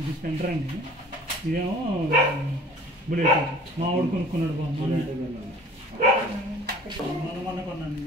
ఇది స్పెంటర్ అండి. ఇదేమో బుల్లెట్ మా వాడు కొనుక్కున్నాడు బాబు మొన్న మొన్న కొన్నాను.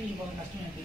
అయితే కష్టమైంది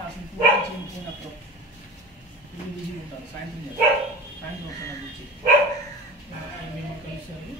అసలు పూజ చేయించినప్పుడు ఇది బిజీ ఉంటారు. సాయంత్రం చేస్తారు. సాయంత్రం వస్తారు వచ్చి మేము కలిసారు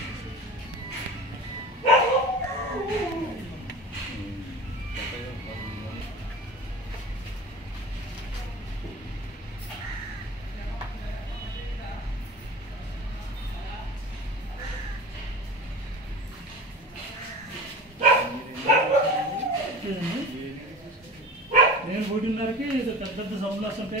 నేను ఒకటిన్నరకి ఇది పెద్ద పెద్ద సౌండ్లు వస్తుంటే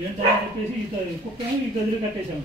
ఏంటని చెప్పేసి ఈ త- కుక్క ఏమో ఈ గదిలో కట్టేశాము.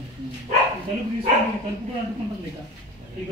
ఈ తలుపు తీసుకొని ఈ తలుపు కూడా అంటుకుంటుంది ఇక. ఇక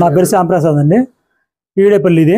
నా పేరు శ్యాంప్రసాద్ అండి. ఈడేపల్లి ఇది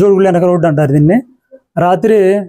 జోడుగుళ్ళు వెనక రోడ్డు అంటారు దీన్ని. రాత్రి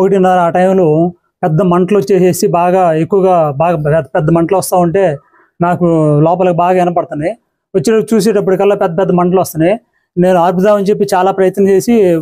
ఒకటిన్నర ఆ టైంలో పెద్ద మంటలు వచ్చేసేసి బాగా ఎక్కువగా బాగా పెద్ద- పెద్ద మంటలు వస్తూ ఉంటే నాకు లోపలికి బాగా వినపడుతున్నాయి. వచ్చి చూసేటప్పటికల్లా పెద్ద పెద్ద మంటలు వస్తున్నాయి. నేను ఆర్పుదామని చెప్పి చాలా ప్రయత్నం చేసి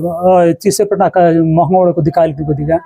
తీసేపటి నాకు మొహం కూడా కొద్దిగా కాలింది కొద్దిగా.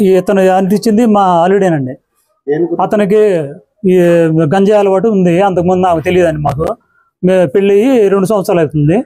ఇతను అనిపించింది మా ఆలుడేనండి? అతనికి ఈ గంజాయి అలవాటు ఉంది. అంతకుముందు నాకు తెలియదండి మాకు. మే పెళ్ళి రెండు సంవత్సరాలు అవుతుంది.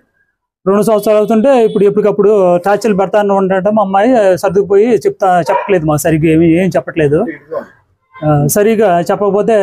రెండు సంవత్సరాలు అవుతుంటే ఇప్పుడు ఎప్పటికప్పుడు టార్చర్లు పెడతాను ఉండటం మా అమ్మాయి సర్దుకుపోయి చెప్తా చెప్పట్లేదు మా సరిగ్గా ఏమి ఏం చెప్పట్లేదు. సరిగ్గా సరిగా చెప్పకపోతే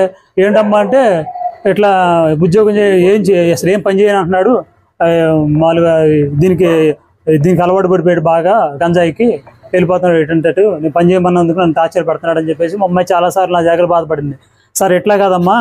ఏంటమ్మా అంటే ఇట్లా ఉద్యోగం ఏం అసలు ఏం పని చేయను అంటున్నాడు. మామూలుగా దీనికి దీనికి అలవాటు పడిపోయాడు బాగా గంజాయికి వెళ్ళిపోతున్నాడు ఏంటంటే నేను పని చేయమన్నందుకు నన్ను టార్చర్ పెడుతున్నాడు అని చెప్పేసి మా అమ్మాయి చాలాసార్లు నా జాగ్రత్త బాధపడింది. సార్ ఎట్లా కాదమ్మా?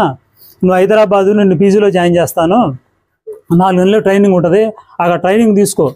నువ్వు హైదరాబాద్ నిన్ను పీజీలో జాయిన్ చేస్తాను. నాలుగు నెలలు ట్రైనింగ్ ఉంటుంది. అక్కడ ట్రైనింగ్ తీసుకో.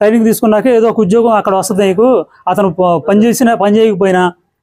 ట్రైనింగ్ తీసుకున్నాక ఏదో ఒక ఉద్యోగం అక్కడ వస్తుంది నీకు. అతను పని చేసినా పని చేయకపోయినా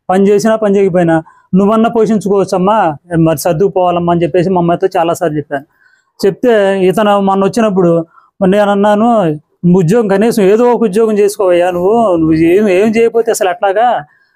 పని చేసినా పని చేయకపోయినా నువ్వన్నా పోషించుకోవచ్చమ్మా మరి సర్దుకుపోవాలమ్మా అని చెప్పేసి మా అమ్మాయితో చాలాసార్లు చెప్పాను. చెప్తే ఇతను మొన్న వచ్చినప్పుడు నేను అన్నాను ఉద్యోగం కనీసం ఏదో ఒక ఉద్యోగం చేసుకోవయ్యా నువ్వు. నువ్వు ఏం ఏం చేయకపోతే అసలు ఎట్లాగా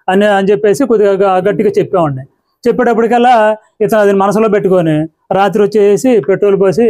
అని అని చెప్పేసి కొద్దిగా గట్టిగా చెప్పామండి చెప్పేటప్పటికల్లా ఇతను అది మనసులో పెట్టుకొని రాత్రి వచ్చేసి పెట్రోల్ పోసి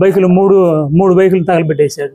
బైకులు మూడు మూడు బైకులు తగలబెట్టేశాడు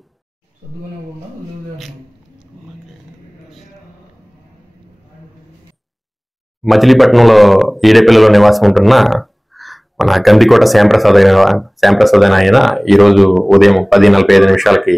మచిలీపట్నంలో ఈడేపల్లిలో నివాసం ఉంటున్న మన గందికోట శ్యాంప్రసాద్ అయిన శ్యాంప్రసాద్ అయిన ఆయన ఈరోజు ఉదయం పది నలభై ఐదు నిమిషాలకి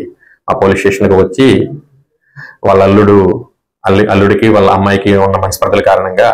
ఆ పోలీస్ స్టేషన్కి వచ్చి వాళ్ళ అల్లుడు అల్లు అల్లుడికి వాళ్ళ అమ్మాయికి ఉన్న మనస్పర్ధల కారణంగా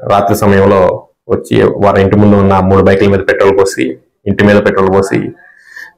రాత్రి సమయంలో వచ్చి వారి ఇంటి ముందు ఉన్న మూడు బైకుల మీద పెట్రోల్ పోసి ఇంటి మీద పెట్రోల్ పోసి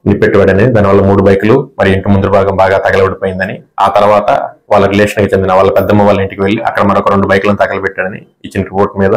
నిప్పెట్టువాడని దానివల్ల మూడు బైకులు మరి ఇంటి ముందు భాగం బాగా తగలబడిపోయిందని ఆ తర్వాత వాళ్ళ రిలేషన్కి చెందిన వాళ్ళ పెద్దమ్మ వాళ్ళ ఇంటికి వెళ్ళి అక్కడ మరొక రెండు బైకులను తగలబెట్టాడని ఇచ్చిన రిపోర్ట్ మీద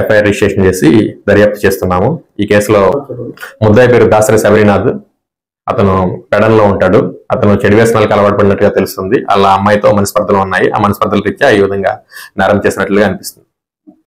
ఎఫ్ఐఆర్ రిజిస్ట్రేషన్ చేసి దర్యాప్తు చేస్తున్నాము. ఈ కేసులో ముద్దాయి పేరు దాసరి శబరినాథ్. అతను పెడన్లో ఉంటాడు. అతను చెడు వ్యసనాలకు అలవాటు పడినట్టుగా తెలుస్తుంది. అలా అమ్మాయితో మనస్పర్ధలు ఉన్నాయి. ఆ మనస్పర్ధల రీత్యా ఈ విధంగా నేరం చేసినట్లుగా అనిపిస్తుంది.